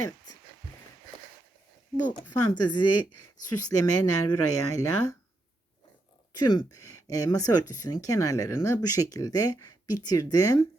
Evet. Bu fantezi süsleme nervür ayağıyla tüm e, masa örtüsünün kenarlarını bu şekilde bitirdim.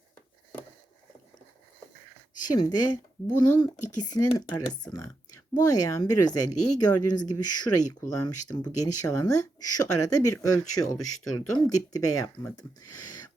Şimdi bunun ikisinin arasına bu ayağın bir özelliği gördüğünüz gibi şurayı kullanmıştım bu geniş alanı. Şu arada bir ölçü oluşturdum. Dip dibe yapmadım.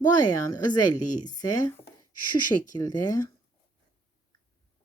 Bu ayağın özelliği ise şu şekilde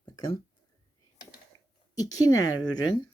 bakın iki nervürün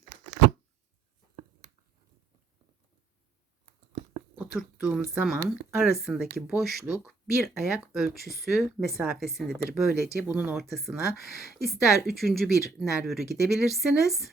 oturttuğum zaman arasındaki boşluk bir ayak ölçüsü mesafesindedir. Böylece bunun ortasına ister üçüncü bir nervürü gidebilirsiniz.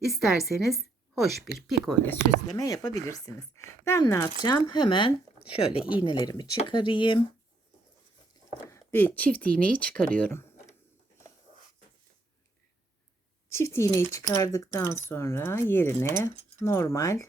isterseniz hoş bir piko ile süsleme yapabilirsiniz. Ben ne yapacağım? Hemen şöyle iğnelerimi çıkarayım. Ve çift iğneyi çıkarıyorum. Çift iğneyi çıkardıktan sonra yerine normal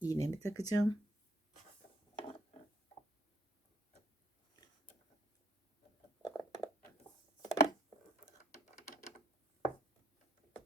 iğnemi takacağım.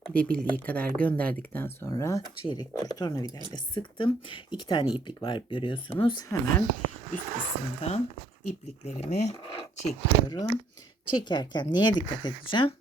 Gidebildiği kadar gönderdikten sonra çeyrek tur tornavidayla sıktım. İki tane iplik var görüyorsunuz. Hemen üst kısımdan ipliklerimi çekiyorum. Çekerken neye dikkat edeceğim?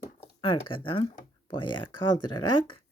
Arkadan bu ayağı kaldırarak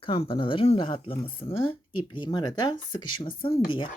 kampanaların rahatlamasını ipliğim arada sıkışmasın diye.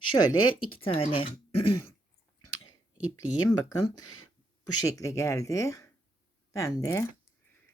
Şöyle iki tane ipliğim bakın bu şekle geldi. Ben de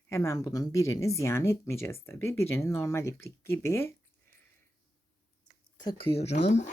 hemen bunun birini ziyan etmeyeceğiz tabi. Birini normal iplik gibi takıyorum.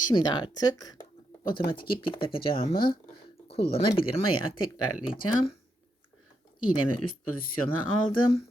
Şimdi artık otomatik iplik takacağımı kullanabilirim. Ayağı tekrarlayacağım. İğnemi üst pozisyona aldım.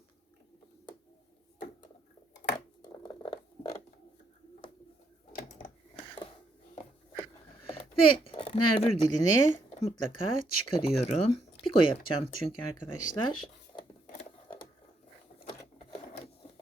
Ve nervür dilini mutlaka çıkarıyorum. Piko yapacağım çünkü arkadaşlar.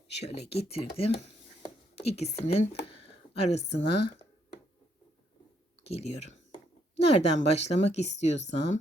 Şöyle getirdim. İkisinin arasına geliyorum. Nereden başlamak istiyorsam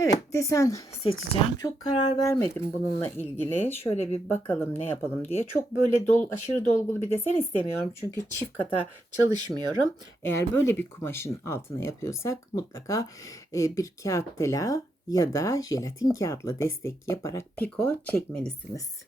Evet desen seçeceğim. Çok karar vermedim bununla ilgili. Şöyle bir bakalım ne yapalım diye. Çok böyle dol, aşırı dolgulu bir desen istemiyorum. Çünkü çift kata çalışmıyorum. Eğer böyle bir kumaşın altına yapıyorsak mutlaka e, bir kağıt tela ya da jelatin kağıtla destek yaparak piko çekmelisiniz.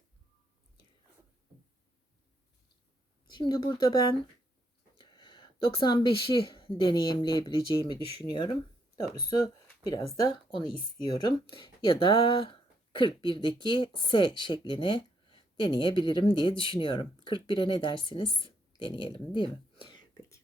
Şimdi burada ben 95'i deneyimleyebileceğimi düşünüyorum. Doğrusu biraz da onu istiyorum. Ya da 41'deki S şeklini deneyebilirim diye düşünüyorum. 41'e ne dersiniz? Deneyelim değil mi? Peki.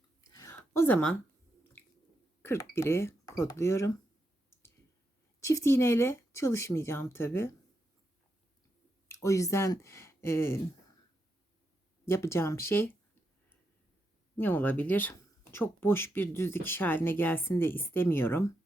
O zaman 41'i kodluyorum. Çift iğneyle çalışmayacağım tabi. O yüzden e, yapacağım şey ne olabilir? Çok boş bir düz dikiş haline gelsin de istemiyorum.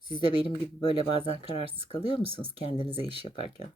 Siz de benim gibi böyle bazen kararsız kalıyor musunuz kendinize iş yaparken?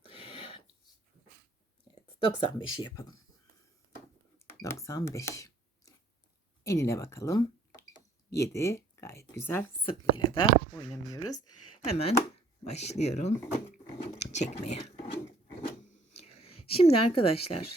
Evet, 95'i yapalım. 95. Enine bakalım. 7 gayet güzel. Sıklığıyla da oynamıyoruz. Hemen başlıyorum çekmeye. Şimdi arkadaşlar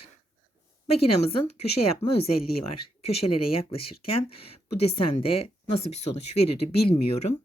makinamızın köşe yapma özelliği var. Köşelere yaklaşırken bu desende nasıl bir sonuç verir bilmiyorum.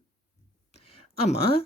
Ama